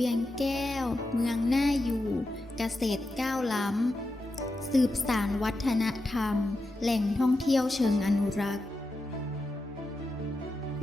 เวียงแก้ว เมืองหน่าอยู่ เกษตรก้าวล้ำ สืบสารวัฒนธรรม แหล่งท่องเที่ยวเชิงอนุรักษ์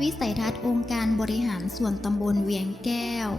วิสัยทัศน์องค์การบริหารส่วนตำบลเวียงแก้ว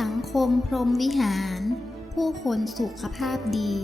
สังคมพรมวิหาร ผู้คนสุขภาพดี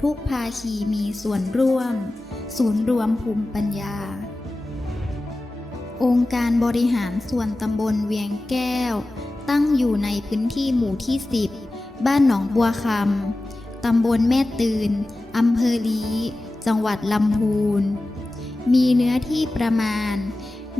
ทุกภาคีมีส่วนร่วม ศูนย์รวมภูมิปัญญาองค์การบริหารส่วนตำบลเวียงแก้ว ตั้งอยู่ในพื้นที่หมู่ที่ 10 บ้านหนองบัวคำ ตำบลแม่ตื่น อำเภอลี จังหวัดลำพูน มีเนื้อที่ประมาณ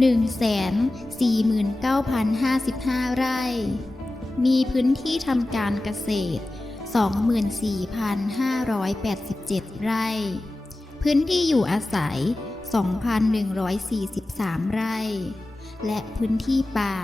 149,055 ไร่ มีพื้นที่ทำการเกษตร 24,587 ไร่ พื้นที่อยู่อาศัย 2,143 ไร่ และพื้นที่ป่า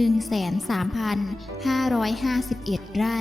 13,551 ไร่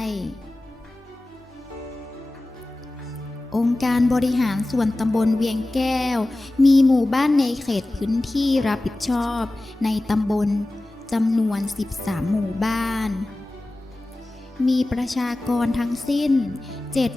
องค์การบริหารส่วนตำบลเวียงแก้ว มีหมู่บ้านในเขตพื้นที่รับผิดชอบ ในตำบลจำนวน 13 หมู่บ้าน มีประชากรทั้งสิ้น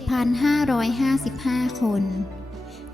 7,555 คน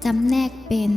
จำแนกเป็น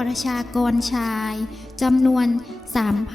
ประชากรชายจำนวน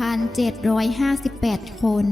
3,758 คน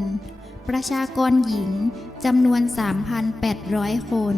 ประชากรหญิงจำนวน 3,800 คน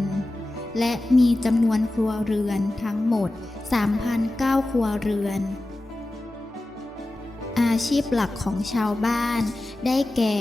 และมีจำนวนครัวเรือนทั้งหมด 3,009 ครัวเรือน อาชีพหลักของชาวบ้านได้แก่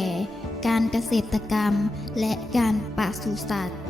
การเกษตรกรรมและการปศุสัตว์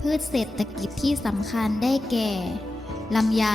พืชเศรษฐกิจที่สำคัญได้แก่ลำไย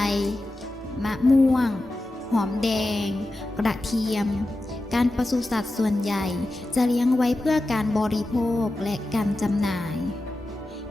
มะม่วง หอมแดง กระเทียม การปศุสัตว์ส่วนใหญ่จะเลี้ยงไว้เพื่อการบริโภคและการจำหน่าย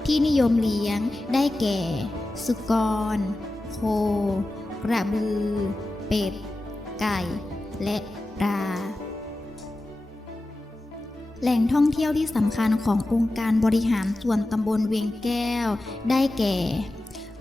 ที่นิยมเลี้ยงได้แก่ สุกร โค กระบือ เป็ด ไก่ และปลาแหล่งท่องเที่ยวที่สำคัญขององค์การบริหารส่วนตำบลเวียงแก้ว ได้แก่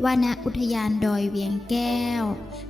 วานอุทยานดอยเวียงแก้ว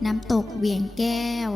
น้ำตกเวียงแก้ว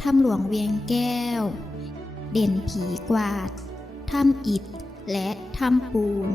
ถ้ำหลวงเวียงแก้ว เด่นผีกวาด ถ้ำอิฐ และถ้ำปูน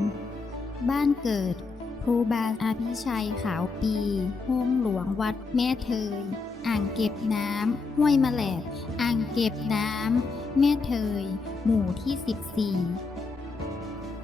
บ้านเกิดครูบาอาภิชัยขาวปีโฮงหลวงวัดแม่เทย อ่างเก็บน้ำ ห้วยมะแหลบอ่างเก็บน้ำ แม่เทย หมู่ที่ 14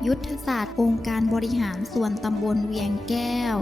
ยุทธศาสตร์องค์การบริหารส่วนตำบลเวียงแก้ว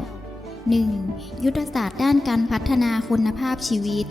1. ยุทธศาสตร์ด้านการพัฒนาคุณภาพชีวิต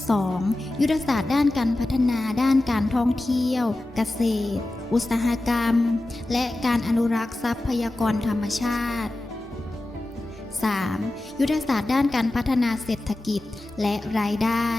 2. ยุทธศาสตร์ด้านการพัฒนาด้านการท่องเที่ยว เกษตร อุตสาหกรรม และการอนุรักษ์ทรัพยากรธรรมชาติ 3. ยุทธศาสตร์ด้านการพัฒนาเศรษฐกิจและรายได้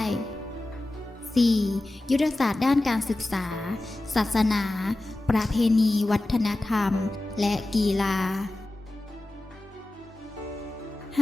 4. ยุทธศาสตร์ด้านการศึกษา ศาสนา ประเพณี วัฒนธรรม และกีฬา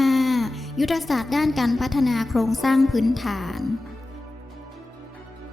5. ยุทธศาสตร์ด้านการพัฒนาโครงสร้างพื้นฐาน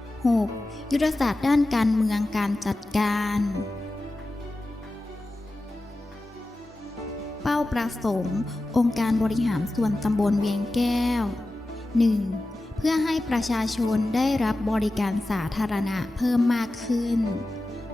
6. ยุทธศาสตร์ด้านการเมืองการจัดการ เป้าประสงค์ องค์การบริหารส่วนตำบลเวียงแก้ว 1. เพื่อให้ประชาชนได้รับบริการสาธารณะเพิ่มมากขึ้น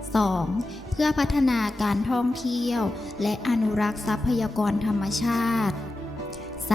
2. เพื่อพัฒนาการท่องเที่ยว และอนุรักษ์ทรัพยากรธรรมชาติ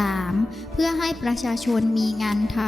3. เพื่อให้ประชาชนมีงานท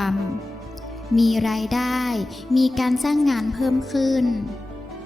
ำ มีรายได้ มีการสร้างงานเพิ่มขึ้น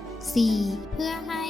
4. เพื่อให้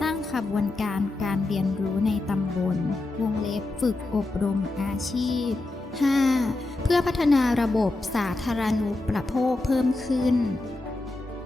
สร้างขบวนการการเรียนรู้ในตำบล วงเล็บฝึกอบรมอาชีพ 5. เพื่อพัฒนาระบบสาธารณูปโภคเพิ่มขึ้น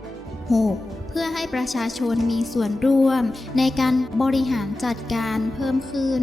6. เพื่อให้ประชาชนมีส่วนร่วมในการบริหารจัดการเพิ่มขึ้น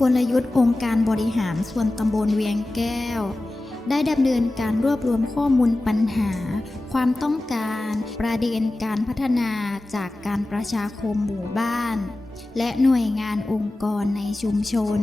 กลยุทธ์องค์การบริหารส่วนตำบลเวียงแก้ว ได้ดำเนินการรวบรวมข้อมูลปัญหา ความต้องการประเด็นการพัฒนาจากการประชาคมหมู่บ้าน และหน่วยงานองค์กรในชุมชน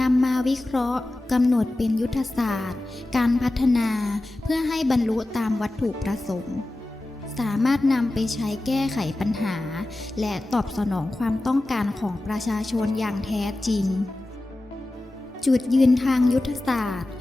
นำมาวิเคราะห์กำหนดเป็นยุทธศาสตร์ การพัฒนาเพื่อให้บรรลุตามวัตถุประสงค์สามารถนำไปใช้แก้ไขปัญหา และตอบสนองความต้องการของประชาชนอย่างแท้จริง จุดยืนทางยุทธศาสตร์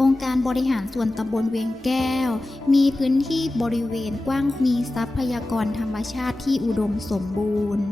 องค์การบริหารส่วนตำบลเวียงแก้ว มีพื้นที่บริเวณกว้างมีทรัพยากรธรรมชาติที่อุดมสมบูรณ์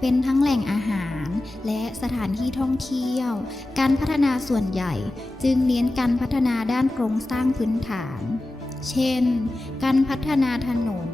เป็นทั้งแหล่งอาหาร และสถานที่ท่องเที่ยว การพัฒนาส่วนใหญ่ จึงเน้นการพัฒนาด้านโครงสร้างพื้นฐาน เช่น การพัฒนาถนน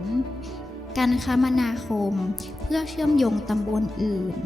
การคมนาคม เพื่อเชื่อมโยงตำบลอื่น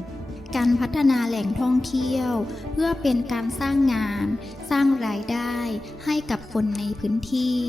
การพัฒนาแหล่งท่องเที่ยว เพื่อเป็นการสร้างงาน สร้างรายได้ให้กับคนในพื้นที่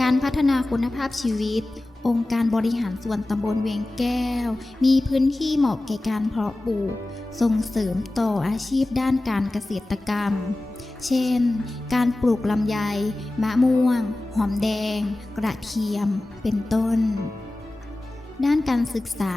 การพัฒนาคุณภาพชีวิต องค์การบริหารส่วนตำบลเวียงแก้ว มีพื้นที่เหมาะแก่การเพาะปลูก ส่งเสริมต่ออาชีพด้านการเกษตรกรรม เช่น การปลูกลำไย มะม่วง หอมแดง กระเทียม เป็นต้น ด้านการศึกษา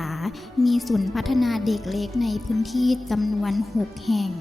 มีศูนย์พัฒนาเด็กเล็กในพื้นที่จำนวน 6 แห่ง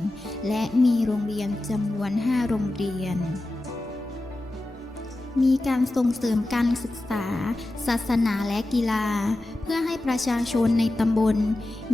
และมีโรงเรียนจำนวน 5 โรงเรียน มีการส่งเสริมการศึกษา ศาสนาและกีฬา เพื่อให้ประชาชนในตำบล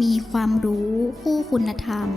มีความรู้ คู่คุณธรรม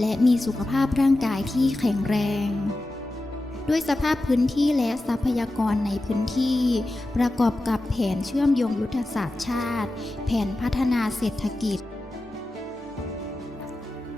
และมีสุขภาพร่างกายที่แข็งแรง ด้วยสภาพพื้นที่และทรัพยากรในพื้นที่ ประกอบกับแผนเชื่อมโยงยุทธศาสตร์ชาติ แผนพัฒนาเศรษฐกิจ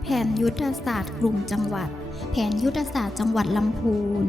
แผนยุทธศาสตร์กลุ่มจังหวัด แผนยุทธศาสตร์จังหวัดลำพูน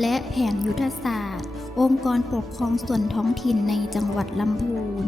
และแผนยุทธศาสตร์ องค์กรปกครองส่วนท้องถิ่นในจังหวัดลำพูน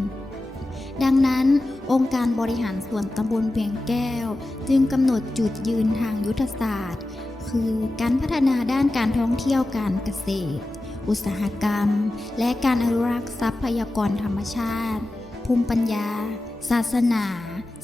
ดังนั้น องค์การบริหารส่วนตำบลเวียงแก้ว จึงกำหนดจุดยืนทางยุทธศาสตร์ คือ การพัฒนาด้านการท่องเที่ยวการเกษตร อุตสาหกรรม และการอนุรักษ์ทรัพยากรธรรมชาติ ภูมิปัญญา ศาสนา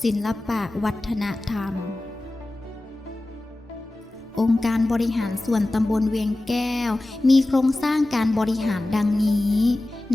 ศิลปะ วัฒนธรรม องค์การบริหารส่วนตำบลเวียงแก้ว มีโครงสร้างการบริหารดังนี้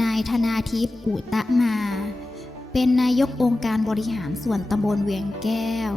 นายธนาทิพย์อุตะมา เป็นนายกองค์การบริหารส่วนตำบลเวียงแก้ว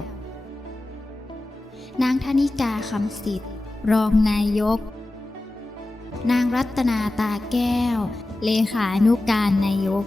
นางธนิกาคำสิทธิ์ รองนายก นางรัตนาตาแก้ว เลขานุการนายก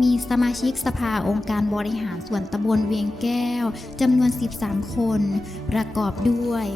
มีสมาชิกสภาองค์การบริหารส่วนตำบลเวียงแก้วจำนวน 13 คน ประกอบด้วย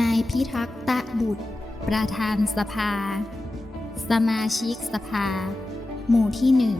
นายพิทักษ์ตะบุตร ประธานสภา สมาชิกสภา หมู่ที่หนึ่ง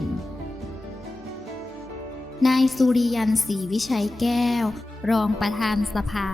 นายสุริยันศรีวิชัยแก้ว รองประธานสภา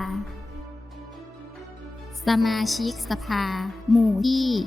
สมาชิกสภา หมู่ที่ 9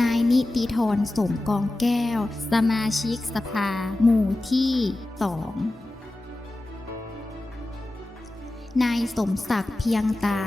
นายนิติธรสมกองแก้ว สมาชิกสภา หมู่ที่ 2 นายสมศักดิ์เพียงตา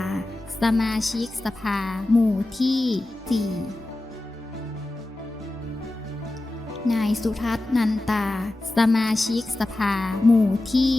สมาชิกสภา หมู่ที่ 4 นายสุทัศน์นันตา สมาชิกสภา หมู่ที่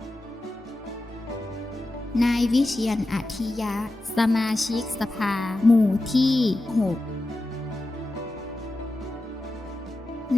5 นายวิเชียนอธิยะ สมาชิกสภา หมู่ที่ 6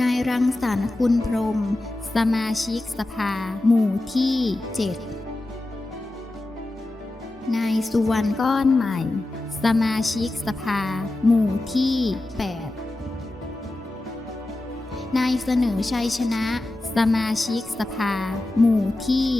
นายรังสรรค์คุณพรม สมาชิกสภา หมู่ที่ 7 นายสุวรรณก้อนใหม่ สมาชิกสภา หมู่ที่ นายเสนอชัยชนะ สมาชิกสภา หมู่ที่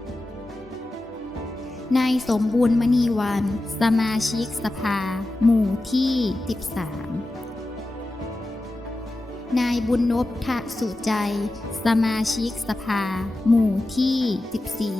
10นายสมบูรณ์มณีวัน สมาชิกสภา หมู่ที่ 13 นายบุญนพทะสุใจ สมาชิกสภา หมู่ที่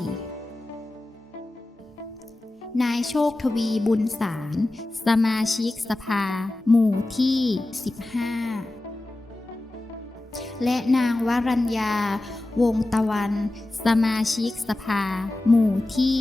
14 นายโชคทวีบุญสาร สมาชิกสภา หมู่ที่ 15 และนางวรัญญา วงตะวัน สมาชิกสภา หมู่ที่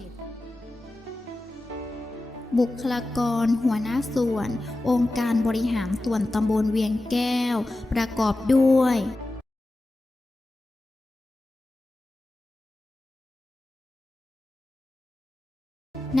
17 บุคลากรหัวหน้าส่วน องค์การบริหารส่วนตำบลเวียงแก้ว ประกอบด้วย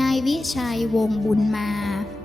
นายวิชัยวงบุญมา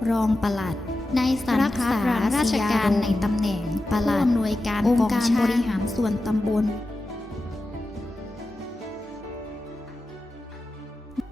รองปลัด นายสันรักษาราชการในตำแหน่งปลัดอำนวยการองค์การบริหารส่วนตำบล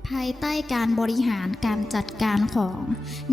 ภายใต้การบริหารการจัดการของ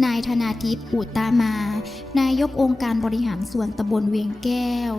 นายธนาทิพย์อุตตามา นายกองค์การบริหารส่วนตำบลเวียงแก้ว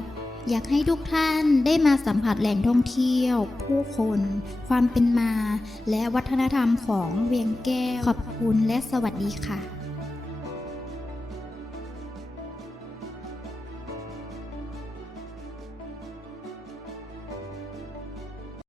อยากให้ทุกท่านได้มาสัมผัสแหล่งท่องเที่ยว ผู้คน ความเป็นมา และวัฒนธรรมของเวียงแก้ว ขอบคุณและสวัสดีค่ะ